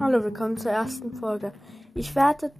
Hallo, willkommen zur ersten Folge. Ich werde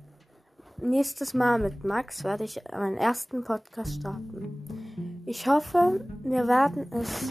nächstes Mal mit Max werde ich meinen ersten Podcast starten. Ich hoffe, wir werden es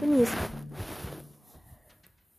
genießen.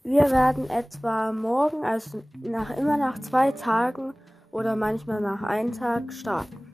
Wir werden etwa morgen, also nach immer nach zwei Tagen oder manchmal nach einem Tag starten.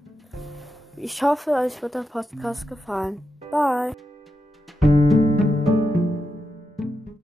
Ich hoffe, euch wird der Podcast gefallen.